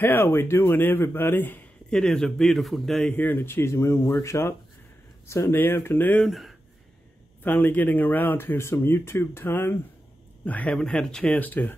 How we doing, everybody? It is a beautiful day here in the Cheesymoon Workshop. Sunday afternoon. Finally getting around to some YouTube time. I haven't had a chance to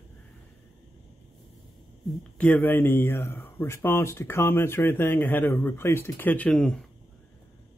give any uh, response to comments or anything. I had to replace the kitchen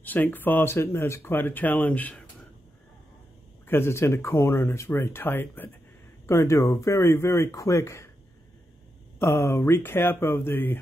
sink faucet, and that's quite a challenge because it's in a corner and it's very tight. But I'm going to do a very, very quick uh, recap of the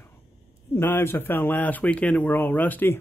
knives I found last weekend that were all rusty.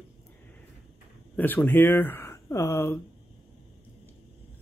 This one here, uh,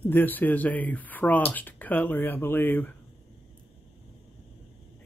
this is a Frost cutlery, I believe.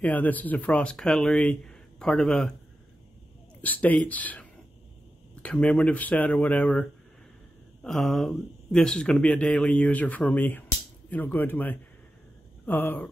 Yeah, this is a Frost cutlery, part of a state's commemorative set or whatever. Um, this is going to be a daily user for me. It'll go into my uh,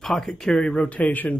pocket carry rotation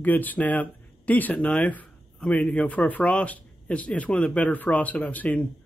good snap, decent knife. I mean, you know, for a frost, it's it's one of the better frosts that I've seen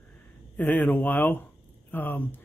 in, in a while. Um,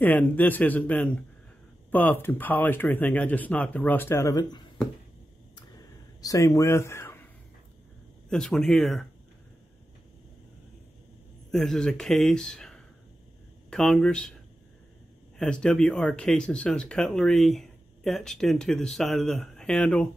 and this hasn't been buffed and polished or anything. I just knocked the rust out of it. Same with this one here. This is a case. Congress has W.R. Case and Sons cutlery etched into the side of the handle.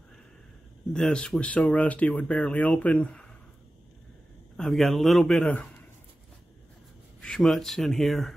This was so rusty it would barely open. I've got a little bit of schmutz in here.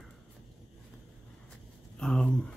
Um,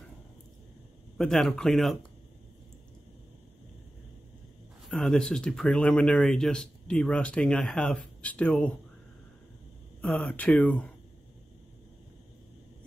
but that'll clean up. Uh, this is the preliminary, just derusting. I have still uh, to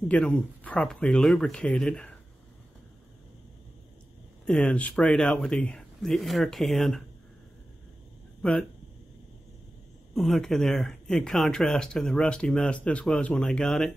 get them properly lubricated and sprayed out with the the air can. But look at there, in contrast to the rusty mess this was when I got it.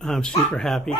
I'm super happy.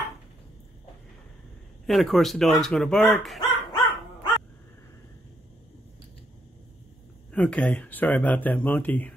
And of course the dog's going to bark. Okay, sorry about that. Monty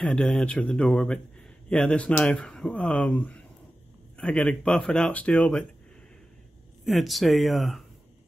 had to answer the door, but yeah, this knife, um, I got to buff it out still, but it's a, uh,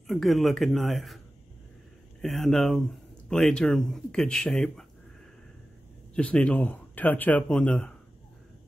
a good looking knife. And um, blades are in good shape. Just need a little touch up on the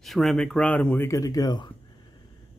ceramic rod and we'll be good to go.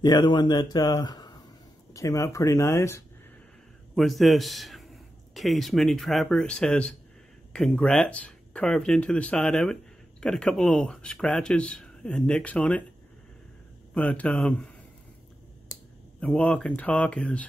The other one that uh, came out pretty nice was this Case Mini Trapper. It says congrats carved into the side of it. It's got a couple little scratches and nicks on it. But um, the walk and talk is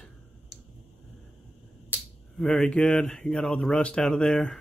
very good. You got all the rust out of there.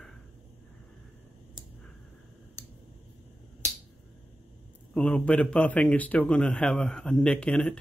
A little bit of buffing is still going to have a, a, nick in it.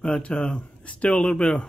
But uh, still a little bit of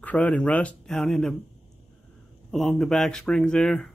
crud and rust down in the along the back springs there.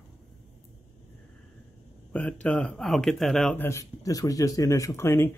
But uh, I'll get that out. That's This was just the initial cleaning.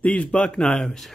These buck knives,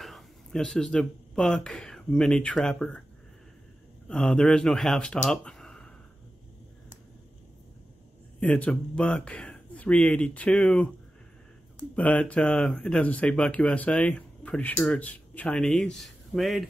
this is the Buck Mini Trapper. Uh, there is no half stop. It's a Buck 382, but uh, it doesn't say Buck USA. Pretty sure it's Chinese made.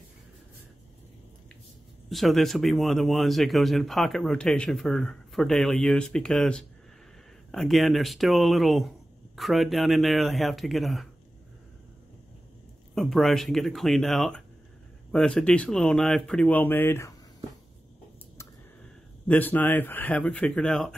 So this will be one of the ones that goes in pocket rotation for, for daily use because, again, there's still a little crud down in there. They have to get a a brush and get it cleaned out. But it's a decent little knife, pretty well made. This knife, I haven't figured out.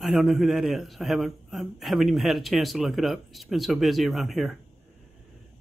I don't know who that is. I haven't I haven't even had a chance to look it up. It's been so busy around here.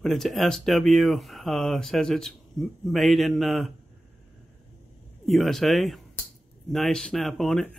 But it's SW, uh, says it's made in uh, USA. Nice snap on it.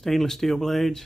Stainless steel blades.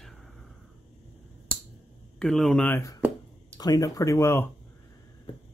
Good little knife. Cleaned up pretty well.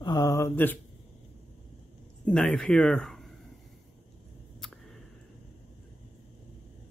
Uh, this knife here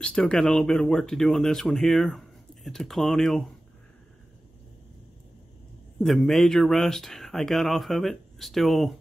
still got a little bit of work to do on this one here. It's a colonial. The major rust I got off of it, still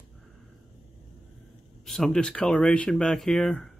some discoloration back here,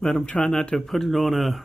but I'm trying not to put it on a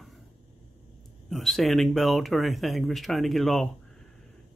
a sanding belt or anything. Just trying to get it all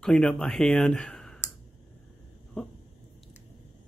cleaned up by hand.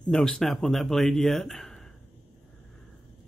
No snap on that blade yet.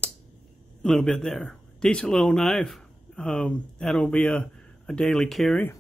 A little bit there. Decent little knife. Um, that'll be a, a daily carry.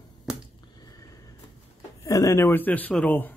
And then there was this little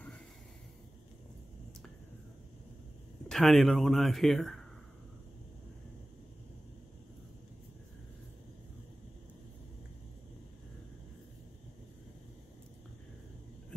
tiny little knife here.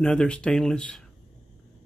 Another stainless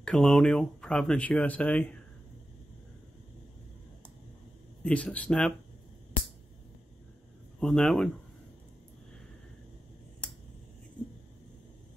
Colonial, Providence, USA. Decent snap on that one.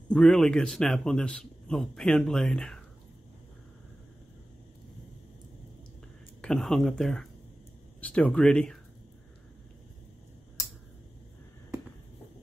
Really good snap on this little pen blade. Kind of hung up there. Still gritty.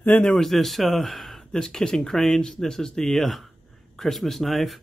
Then there was this uh, this Kissing Cranes. This is the uh, Christmas knife.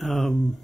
Um,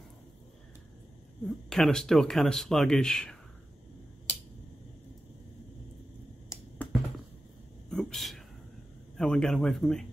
kind of still kind of sluggish. Oops, that one got away from me.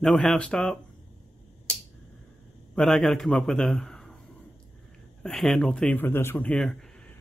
No half stop, but I got to come up with a, a handle theme for this one here.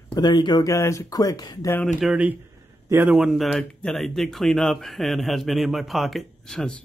But there you go, guys. A quick, down and dirty. The other one that I, that I did clean up and has been in my pocket since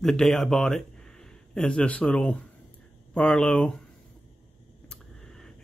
the day I bought it is this little Barlow.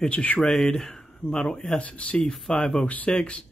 It's a Schrade model SC506.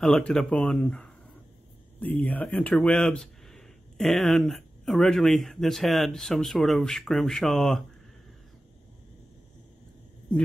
I looked it up on the uh, interwebs and originally this had some sort of scrimshaw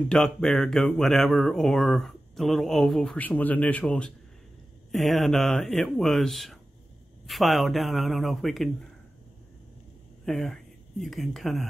duck, bear, goat, whatever, or the little oval for someone's initials. And uh, it was filed down. I don't know if we can there, you can kind of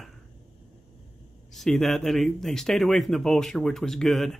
see that. They, they stayed away from the bolster, which was good.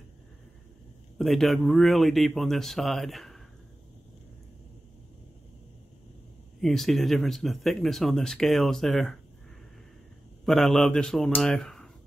But they dug really deep on this side. You can see the difference in the thickness on the scales there. But I love this little knife.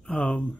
Um,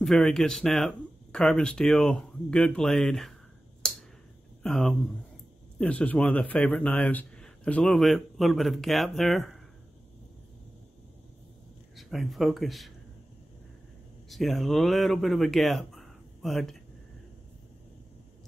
very good snap, carbon steel, good blade. Um, this is one of the favorite knives. There's a little bit, little bit of gap there. See if I can focus. See a little bit of a gap, but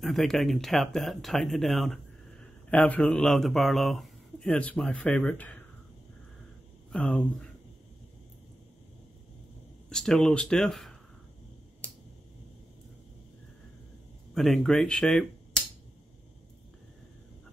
I think I can tap that and tighten it down. Absolutely love the Barlow. It's my favorite. Um, still a little stiff, but in great shape.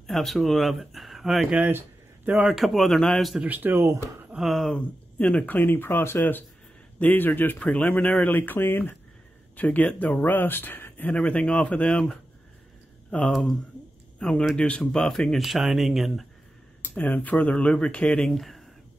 Absolutely love it. All right, guys. There are a couple other knives that are still um, in the cleaning process. These are just preliminarily cleaned to get the rust and everything off of them. Um, I'm going to do some buffing and shining and and further lubricating.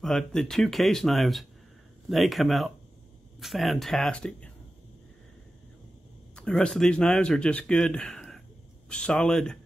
But the two case knives, they come out fantastic. The rest of these knives are just good, solid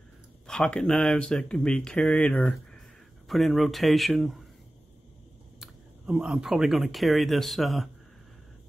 pocket knives that can be carried or put in rotation. I'm, I'm probably going to carry this uh,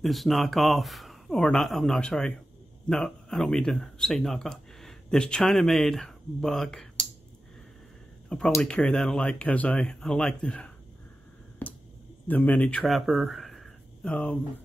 this knockoff, or not. I'm not sorry. No, I don't mean to say knockoff. This China-made buck. I'll probably carry that a like because I I like the the mini trapper. Um,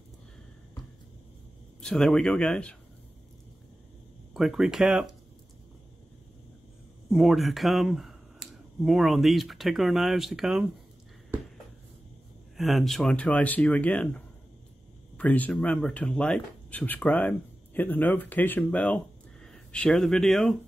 so there we go, guys. Quick recap more to come, more on these particular knives to come. And so until I see you again, please remember to like, subscribe, hit the notification bell, share the video,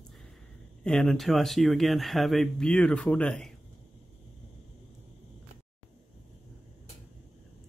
and until I see you again, have a beautiful day.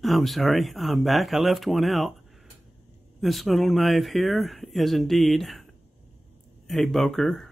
I'm sorry, I'm back. I left one out. This little knife here is indeed a Boker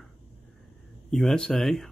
USA.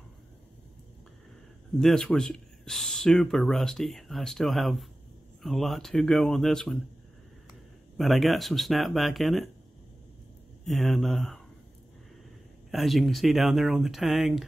This was super rusty. I still have a lot to go on this one. But I got some snapback in it. And uh, as you can see down there on the tang,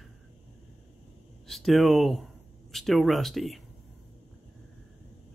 still, still rusty.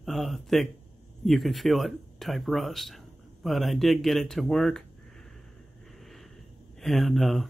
Uh, thick, you can feel it type rust. But I did get it to work. And uh,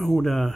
old uh,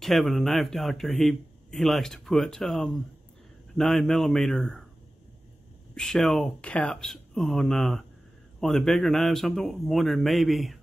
Kevin, a knife doctor, he he likes to put um, nine millimeter shell caps on uh, on the bigger knives. I'm wondering maybe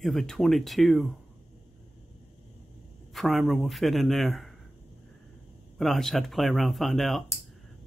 if a 22 primer will fit in there. But I'll just have to play around and find out.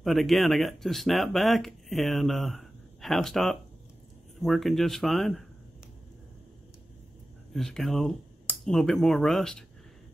But again, I got the snap back and uh, half stop working just fine. Just got a little, a little bit more rust.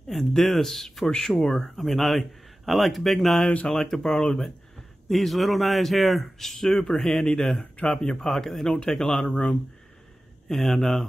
And this, for sure, I mean, I, I like the big knives, I like the Barlows, but these little knives here, super handy to drop in your pocket. They don't take a lot of room. And uh,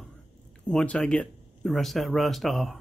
once I get the rest of that rust off,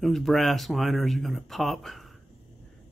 those brass liners are going to pop.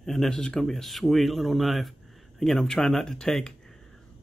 And this is going to be a sweet little knife. Again, I'm trying not to take,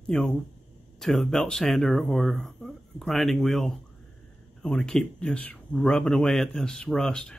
you know, to the belt sander or grinding wheel. I want to keep just rubbing away at this rust.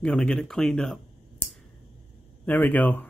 I'm going to get it cleaned up. There we go.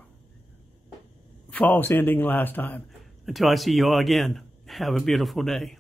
False ending last time. Until I see you all again, have a beautiful day.